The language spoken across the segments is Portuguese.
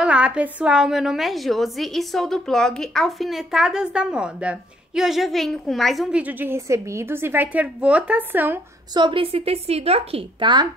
Olá pessoal, meu nome é Josi e sou do blog Alfinetadas da Moda. E hoje eu venho com mais um vídeo de recebidos e vai ter votação sobre esse tecido aqui, tá?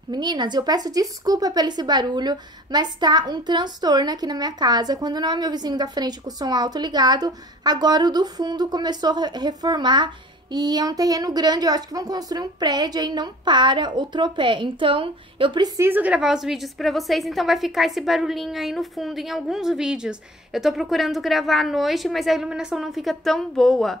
Meninas, eu peço desculpa pelo esse barulho, mas tá um transtorno aqui na minha casa. Quando não é meu vizinho da frente com o som alto ligado, agora o do fundo começou a reformar e é um terreno grande, eu acho que vão construir um prédio aí, não para o tropé. Então, eu preciso gravar os vídeos pra vocês, então vai ficar esse barulhinho aí no fundo em alguns vídeos. Eu tô procurando gravar à noite, mas a iluminação não fica tão boa.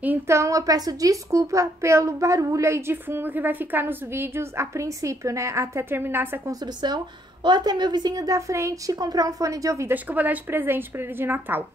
Então, eu peço desculpa pelo barulho aí de fundo que vai ficar nos vídeos a princípio, né? Até terminar essa construção. Ou até meu vizinho da frente comprar um fone de ouvido. Acho que eu vou dar de presente pra ele de Natal.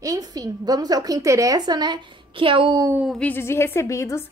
Enfim, vamos ao que interessa, né? Que é o vídeo de recebidos.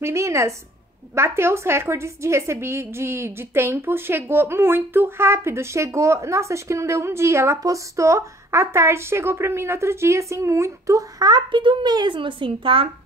Meninas, bateu os recordes de receber de, de tempo, chegou muito rápido, chegou, nossa, acho que não deu um dia, ela postou à tarde, chegou pra mim no outro dia, assim, muito rápido mesmo, assim, tá?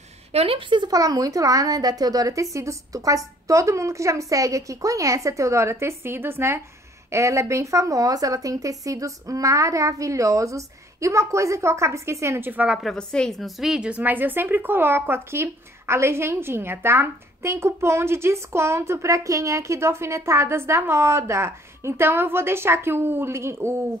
Eu nem preciso falar muito lá, né, da Teodora Tecidos, quase todo mundo que já me segue aqui conhece a Teodora Tecidos, né? Ela é bem famosa, ela tem tecidos maravilhosos, e uma coisa que eu acabo esquecendo de falar pra vocês nos vídeos, mas eu sempre coloco aqui a legendinha, tá? Tem cupom de desconto pra quem é aqui do Alfinetadas da Moda. Então, eu vou deixar aqui o, o,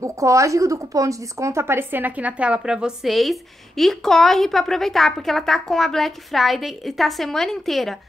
o código do cupom de desconto aparecendo aqui na tela pra vocês. E corre pra aproveitar, porque ela tá com a Black Friday e tá a semana inteira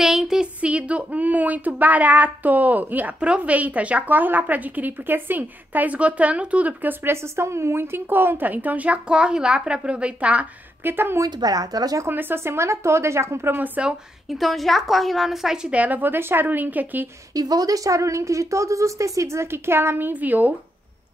tem tecido muito barato. E aproveita, já corre lá para adquirir, porque assim, tá esgotando tudo, porque os preços estão muito em conta. Então já corre lá para aproveitar, porque tá muito barato. Ela já começou a semana toda já com promoção, então já corre lá no site dela. Vou deixar o link aqui e vou deixar o link de todos os tecidos aqui que ela me enviou.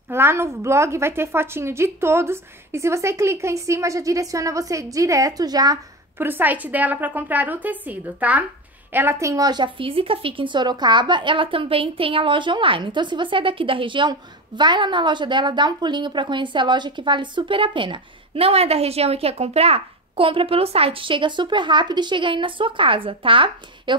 Lá no blog vai ter fotinho de todos, e se você clica em cima, já direciona você direto já pro site dela para comprar o tecido, tá? Ela tem loja física, fica em Sorocaba, ela também tem a loja online. Então, se você é daqui da região, vai lá na loja dela, dá um pulinho para conhecer a loja que vale super a pena. Não é da região e quer comprar? Compra pelo site, chega super rápido e chega aí na sua casa, tá? Eu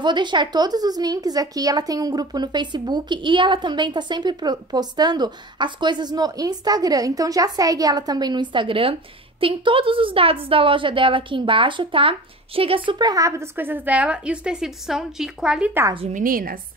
vou deixar todos os links aqui, ela tem um grupo no Facebook e ela também tá sempre postando as coisas no Instagram. Então já segue ela também no Instagram. Tem todos os dados da loja dela aqui embaixo, tá? Chega super rápido as coisas dela e os tecidos são de qualidade, meninas.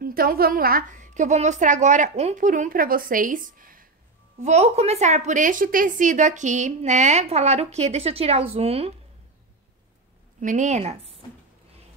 Então, vamos lá, que eu vou mostrar agora um por um pra vocês. Vou começar por este tecido aqui, né? Falar o quê? Deixa eu tirar o zoom. Meninas,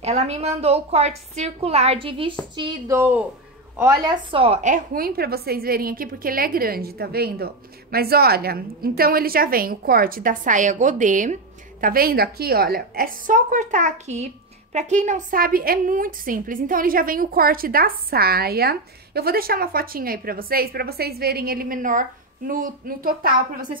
ela me mandou o corte circular de vestido. Olha só, é ruim pra vocês verem aqui porque ele é grande, tá vendo? Mas olha, então ele já vem o corte da saia godê, tá vendo aqui, olha? É só cortar aqui, pra quem não sabe, é muito simples. Então ele já vem o corte da saia. Eu vou deixar uma fotinha aí pra vocês, pra vocês verem ele menor no, no total, pra vocês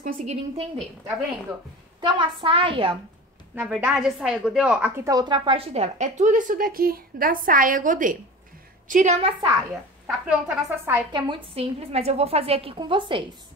conseguirem entender, tá vendo? Então a saia, na verdade, a saia godê, ó, aqui tá outra parte dela. É tudo isso daqui da saia godê. Tiramos a saia. Tá pronta a nossa saia, porque é muito simples, mas eu vou fazer aqui com vocês.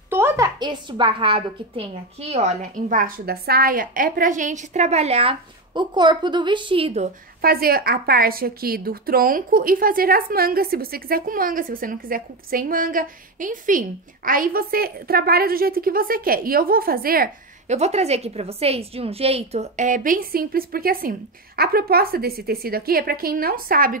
Toda este barrado que tem aqui, olha, embaixo da saia, é pra gente trabalhar o corpo do vestido. Fazer a parte aqui do tronco e fazer as mangas, se você quiser com manga, se você não quiser sem manga, enfim. Aí você trabalha do jeito que você quer. E eu vou fazer eu vou trazer aqui pra vocês de um jeito é, bem simples, porque assim, a proposta desse tecido aqui é pra quem não sabe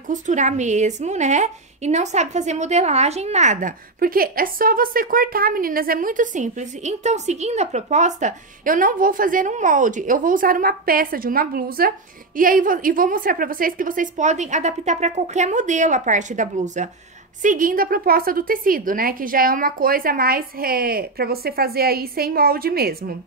costurar mesmo, né? E não sabe fazer modelagem, nada. Porque é só você cortar, meninas, é muito simples. Então, seguindo a proposta, eu não vou fazer um molde, eu vou usar uma peça de uma blusa e aí vou, e vou mostrar pra vocês que vocês podem adaptar pra qualquer modelo a parte da blusa seguindo a proposta do tecido, né? Que já é uma coisa mais é, para você fazer aí sem molde mesmo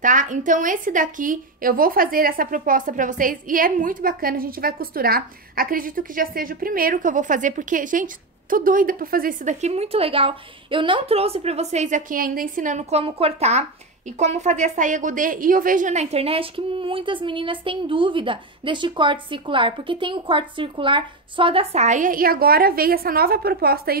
tá? Então, esse daqui, eu vou fazer essa proposta pra vocês e é muito bacana, a gente vai costurar. Acredito que já seja o primeiro que eu vou fazer, porque, gente, tô doida pra fazer isso daqui, muito legal. Eu não trouxe pra vocês aqui ainda ensinando como cortar e como fazer a saia. E eu vejo na internet que muitas meninas têm dúvida deste corte circular, porque tem o corte circular só da saia e agora veio essa nova proposta aí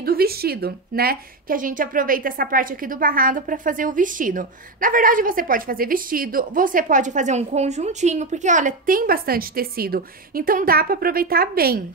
do vestido, né? Que a gente aproveita essa parte aqui do barrado para fazer o vestido. Na verdade, você pode fazer vestido, você pode fazer um conjuntinho, porque olha, tem bastante tecido, então dá para aproveitar bem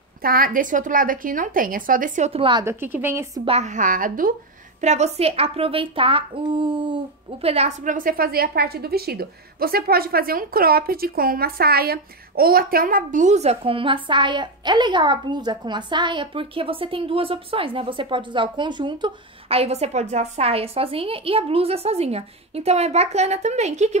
tá? Desse outro lado aqui não tem, é só desse outro lado aqui que vem esse barrado pra você aproveitar o, o pedaço pra você fazer a parte do vestido. Você pode fazer um cropped com uma saia ou até uma blusa com uma saia. É legal a blusa com a saia porque você tem duas opções, né? Você pode usar o conjunto, aí você pode usar a saia sozinha e a blusa sozinha. Então, é bacana também. O que, que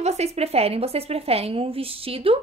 vocês preferem? Vocês preferem um vestido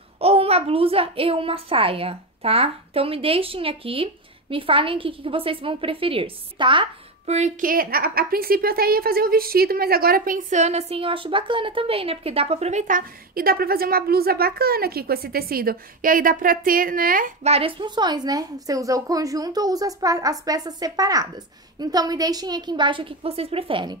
ou uma blusa e uma saia, tá? Então, me deixem aqui, me falem o que, que vocês vão preferir, tá? Porque a, a, princípio eu até ia fazer o vestido, mas agora pensando assim, eu acho bacana também, né? Porque dá pra aproveitar. E dá pra fazer uma blusa bacana aqui com esse tecido. E aí dá pra ter, né, várias funções, né? Você usa o conjunto ou usa as, as peças separadas. Então me deixem aqui embaixo o que vocês preferem.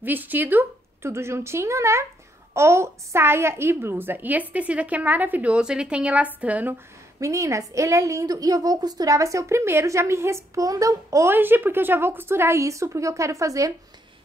Vestido, tudo juntinho, né? Ou saia e blusa. E esse tecido aqui é maravilhoso, ele tem elastano. Meninas, ele é lindo e eu vou costurar, vai ser o primeiro. Já me respondam hoje, porque eu já vou costurar isso, porque eu quero fazer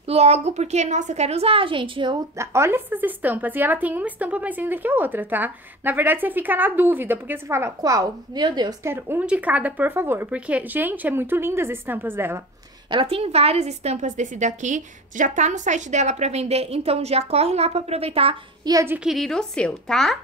logo, porque, nossa, eu quero usar, gente. Eu, olha essas estampas. E ela tem uma estampa mais linda que a outra, tá? Na verdade, você fica na dúvida, porque você fala, qual? Meu Deus, quero um de cada, por favor. Porque, gente, é muito linda as estampas dela. Ela tem várias estampas desse daqui, já tá no site dela pra vender, então já corre lá pra aproveitar e adquirir o seu, tá?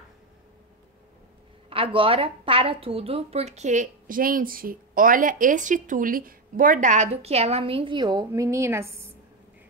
Agora, para tudo, porque, gente, olha este tule bordado que ela me enviou. Meninas,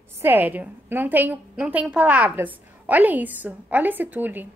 sério, não tenho, não tenho palavras. Olha isso, olha esse tule.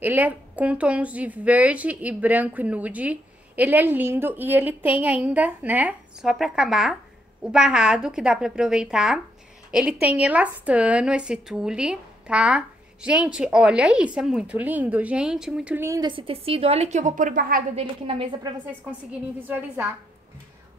Ele é com tons de verde e branco e nude. Ele é lindo e ele tem ainda, né, só pra acabar, o barrado que dá pra aproveitar. Ele tem elastano, esse tule, tá? Gente, olha isso, é muito lindo. Gente, muito lindo esse tecido. Olha aqui, eu vou pôr o barrado dele aqui na mesa pra vocês conseguirem visualizar.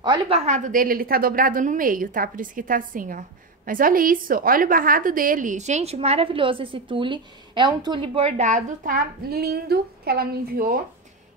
Olha o barrado dele, ele tá dobrado no meio, tá? Por isso que tá assim, ó. Mas olha isso, olha o barrado dele. Gente, maravilhoso esse tule. É um tule bordado, tá? Lindo, que ela me enviou.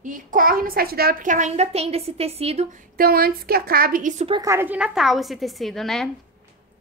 E corre no site dela, porque ela ainda tem desse tecido. Então, antes que acabe, e super cara de Natal esse tecido, né?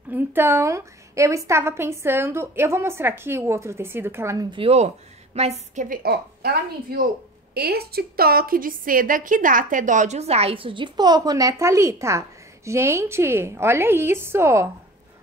Então, eu estava pensando... Eu vou mostrar aqui o outro tecido que ela me enviou, mas quer ver? Ó, ela me enviou este toque de seda que dá até dó de usar isso de forro, né, Thalita? Gente, olha isso!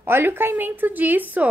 Olha o caimento disso!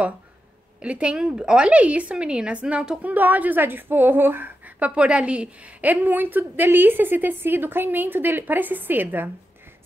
Ele tem... Olha isso, meninas! Não, tô com dó de usar de forro pra pôr ali. É muito delícia esse tecido, o caimento dele... Parece seda.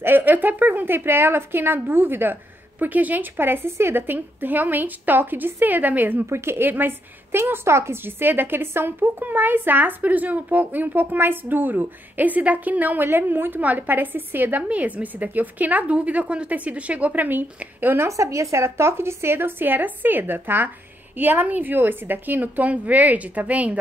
Eu, eu até perguntei pra ela, fiquei na dúvida porque, gente, parece seda. Tem realmente toque de seda mesmo. porque Mas tem uns toques de seda que eles são um pouco mais ásperos e um pouco, e um pouco mais duro. Esse daqui não, ele é muito mole, parece seda mesmo esse daqui. Eu fiquei na dúvida quando o tecido chegou pra mim. Eu não sabia se era toque de seda ou se era seda, tá? E ela me enviou esse daqui no tom verde, tá vendo?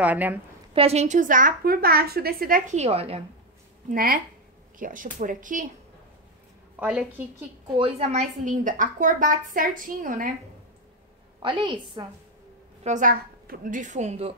Olha, pra gente usar por baixo desse daqui, olha. Né? Aqui, ó, deixa eu pôr aqui. Olha aqui que coisa mais linda. A cor bate certinho, né? Olha isso. Pra usar de fundo.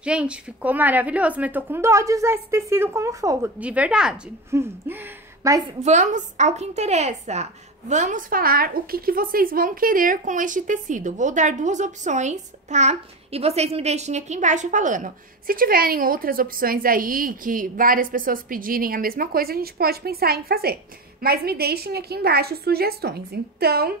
Gente, ficou maravilhoso, mas tô com dó de usar esse tecido como fogo, de verdade. mas vamos ao que interessa. Vamos falar o que, que vocês vão querer com este tecido. Vou dar duas opções, tá? E vocês me deixem aqui embaixo falando. Se tiverem outras opções aí, que várias pessoas pedirem a mesma coisa, a gente pode pensar em fazer mas me deixem aqui embaixo sugestões. Então,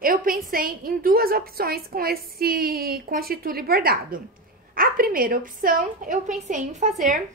eu pensei em duas opções com esse com tule bordado. A primeira opção, eu pensei em fazer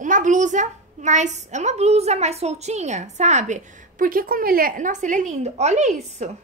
uma blusa mais, uma blusa mais soltinha, sabe? Porque como ele é, nossa, ele é lindo, olha isso.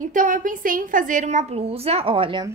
Então, eu pensei em fazer uma blusa, olha,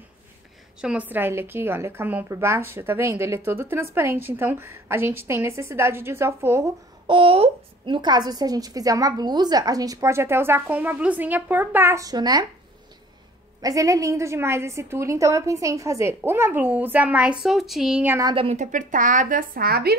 Deixa eu mostrar ele aqui, olha, com a mão por baixo, tá vendo? Ele é todo transparente, então a gente tem necessidade de usar o forro ou, no caso, se a gente fizer uma blusa, a gente pode até usar com uma blusinha por baixo, né? Mas ele é lindo demais esse tule, então eu pensei em fazer uma blusa mais soltinha, nada muito apertada, sabe?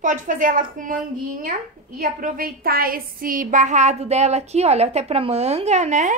Pode fazer ela com manguinha e aproveitar esse barrado dela aqui, olha, até pra manga, né?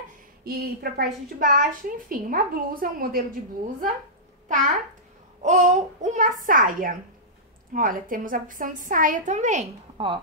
E pra parte de baixo, enfim, uma blusa, um modelo de blusa, tá? Ou uma saia. Olha, temos a opção de saia também, ó.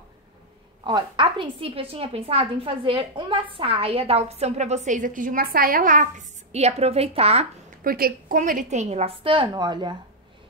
Olha, a princípio eu tinha pensado em fazer uma saia, dar a opção pra vocês aqui de uma saia lápis. E aproveitar, porque como ele tem elastano, olha,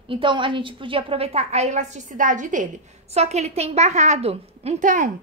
Então, a gente podia aproveitar a elasticidade dele. Só que ele tem barrado. Então,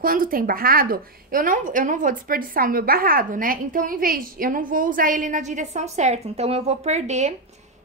quando tem barrado, eu não, eu não vou desperdiçar o meu barrado, né? Então, em vez de, eu não vou usar ele na direção certa. Então, eu vou perder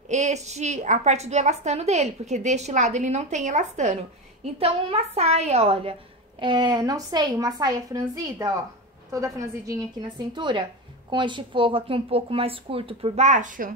este, a parte do elastano dele, porque deste lado ele não tem elastano. Então, uma saia, olha, é, não sei, uma saia franzida, ó, toda franzidinha aqui na cintura, com este forro aqui um pouco mais curto por baixo.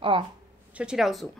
Ó, deixa eu tirar o zoom.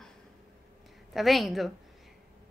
Tá vendo?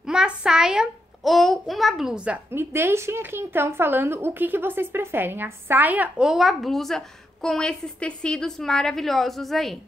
Uma saia ou uma blusa. Me deixem aqui, então, falando o que, que vocês preferem, a saia ou a blusa com esses tecidos maravilhosos aí.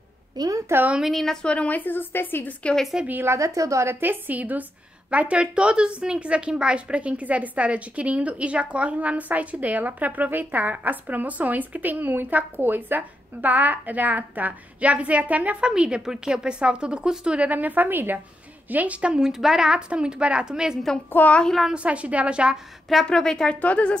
Então, meninas, foram esses os tecidos que eu recebi lá da Teodora Tecidos. Vai ter todos os links aqui embaixo para quem quiser estar adquirindo e já corre lá no site dela para aproveitar as promoções, que tem muita coisa barata. Já avisei até minha família, porque o pessoal tudo costura da minha família. Gente, tá muito barato, tá muito barato mesmo. Então, corre lá no site dela já para aproveitar todas as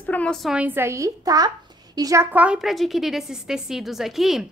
promoções aí, tá? E já corre para adquirir esses tecidos aqui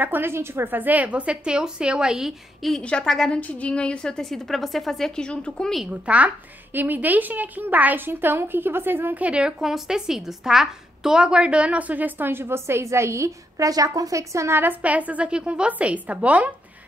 Pra quando a gente for fazer, você ter o seu aí e já tá garantidinho aí o seu tecido pra você fazer aqui junto comigo, tá? E me deixem aqui embaixo, então, o que, que vocês vão querer com os tecidos, tá? Tô aguardando as sugestões de vocês aí pra já confeccionar as peças aqui com vocês, tá bom?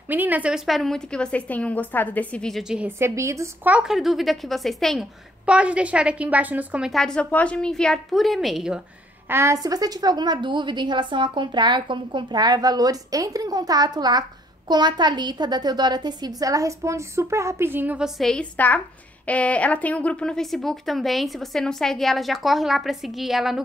Meninas, eu espero muito que vocês tenham gostado desse vídeo de recebidos. Qualquer dúvida que vocês tenham, pode deixar aqui embaixo nos comentários ou pode me enviar por e-mail. Ah, se você tiver alguma dúvida em relação a comprar, como comprar, valores, entre em contato lá com a Talita da Teodora Tecidos. Ela responde super rapidinho vocês, tá? É, ela tem um grupo no Facebook também. Se você não segue ela, já corre lá para seguir ela no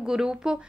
grupo.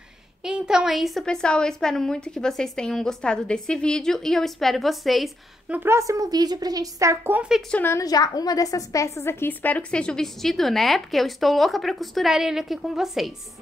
Então é isso, pessoal. Eu espero muito que vocês tenham gostado desse vídeo e eu espero vocês no próximo vídeo pra gente estar confeccionando já uma dessas peças aqui. Espero que seja o vestido, né? Porque eu estou louca pra costurar ele aqui com vocês.